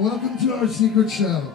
Welcome to our secret show.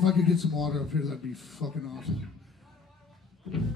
If I could get some water up here, that'd be fucking awesome.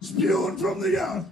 Spewing from the earth.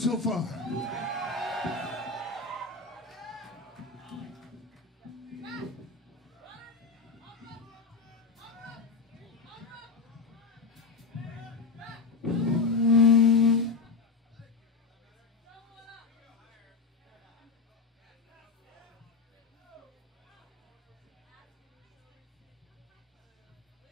So far?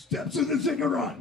Steps in the ziggurat.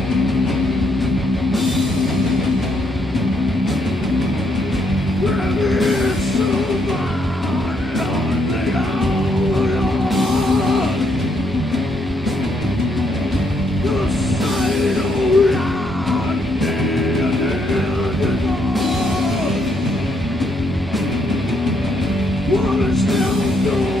What is now known?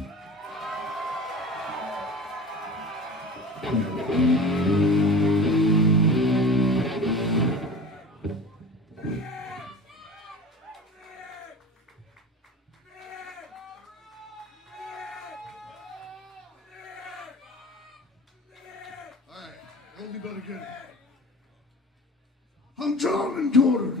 I'm drowning daughters.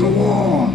was a war.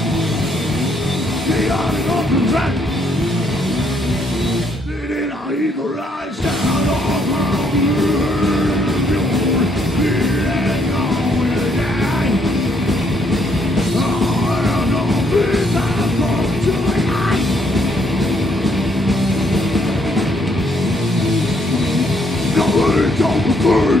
burn!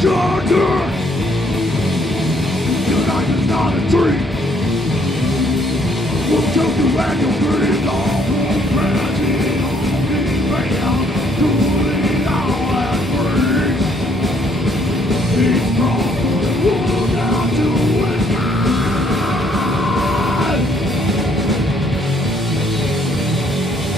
shattered. Your life is not a dream! We'll choke you and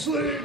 sleep.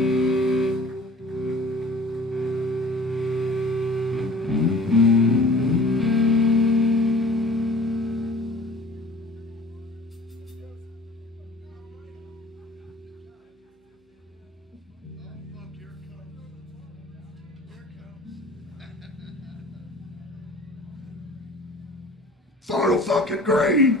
Fucking green.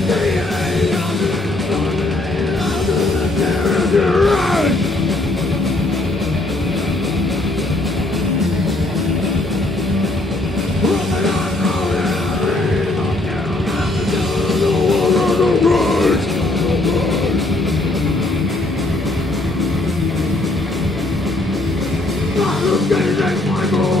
You guys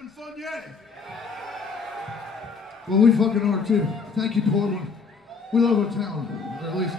having fun yet? Well, we fucking are too. Thank you, Portland. We love our town, or at least.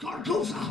Carcosa!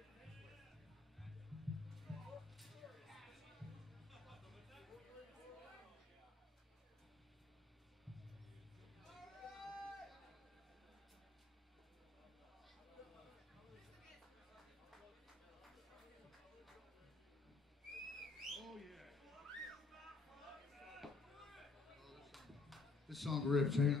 Song Ripped Hand.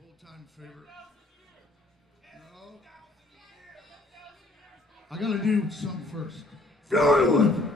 Old time favorite. No. I gotta do something first. Whip!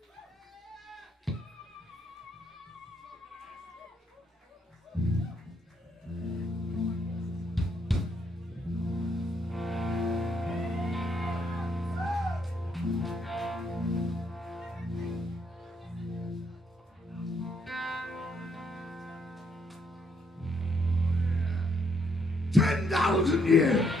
Thousand years.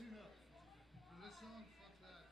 tune up. For this song, fuck that.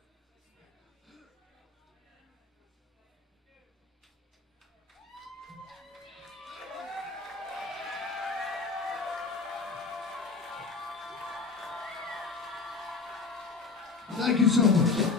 Thank you so much.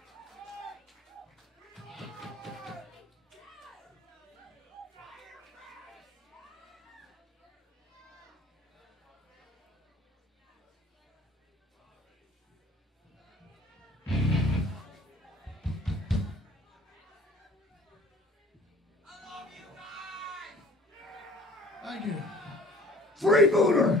To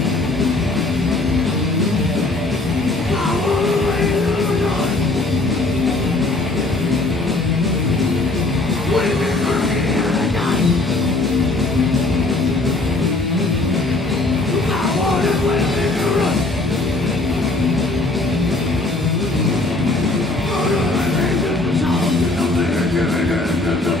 no, no.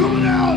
Coming out.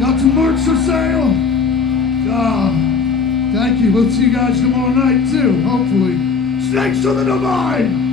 Got some merch for sale. Uh, thank you. We'll see you guys tomorrow night too, hopefully. Snakes to the divine!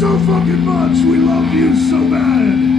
So fucking much. We love you so bad.